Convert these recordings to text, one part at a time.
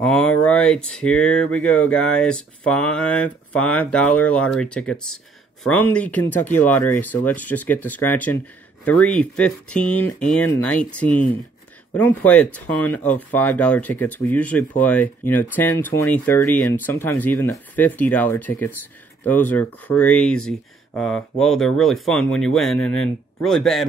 All right, here we go, guys. Five $5 lottery tickets from the Kentucky Lottery. So let's just get to scratching. 3, 15, and 19. We don't play a ton of $5 tickets. We usually play, you know, 10, 20, 30, and sometimes even the $50 tickets. Those are crazy. Uh, well, they're really fun when you win, and then really bad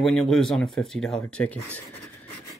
when you lose on a $50 ticket.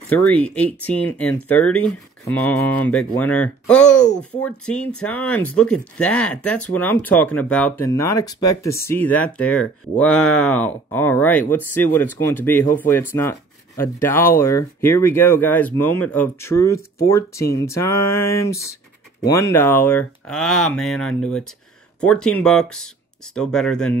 3, 18, and 30. Come on, big winner. Oh, 14 times. Look at that. That's what I'm talking about. Did not expect to see that there. Wow. All right, let's see what it's going to be. Hopefully it's not a dollar. Here we go, guys. Moment of truth. 14 times. One dollar. Ah, man, I knew it. 14 bucks. Still better than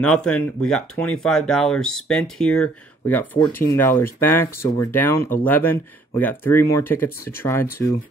nothing. We got $25 spent here. We got $14 back, so we're down 11. We got three more tickets to try to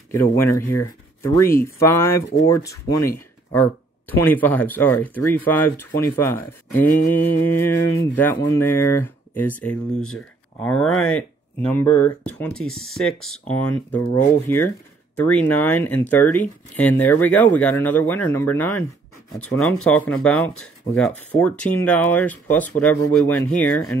get a winner here. 3, 5, or 20. Or 25, sorry. 3, 5, 25. And that one there is a loser. All right, number 26 on the roll here. 3, 9, and 30. And there we go. We got another winner, number 9. That's what I'm talking about. We got $14 plus whatever we win here, and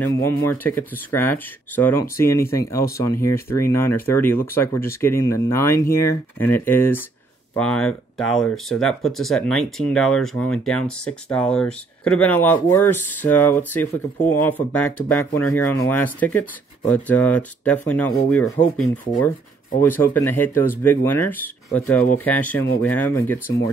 then one more ticket to scratch. So I don't see anything else on here, 3, 9, or 30. It looks like we're just getting the 9 here, and it is $5. So that puts us at $19. We're only down $6. Could have been a lot worse. Uh, let's see if we can pull off a back-to-back -back winner here on the last ticket. But uh, it's definitely not what we were hoping for. Always hoping to hit those big winners. But uh, we'll cash in what we have and get some more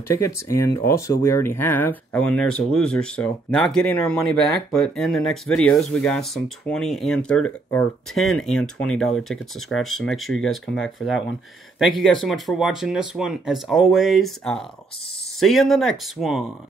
tickets. And also, we already have that one there's a loser. So, not getting our money back. But in the next videos, we got some 20 and 30 or 10 and $20 tickets to scratch. So, make sure you guys come back for that one. Thank you guys so much for watching this one. As always, I'll see you in the next one.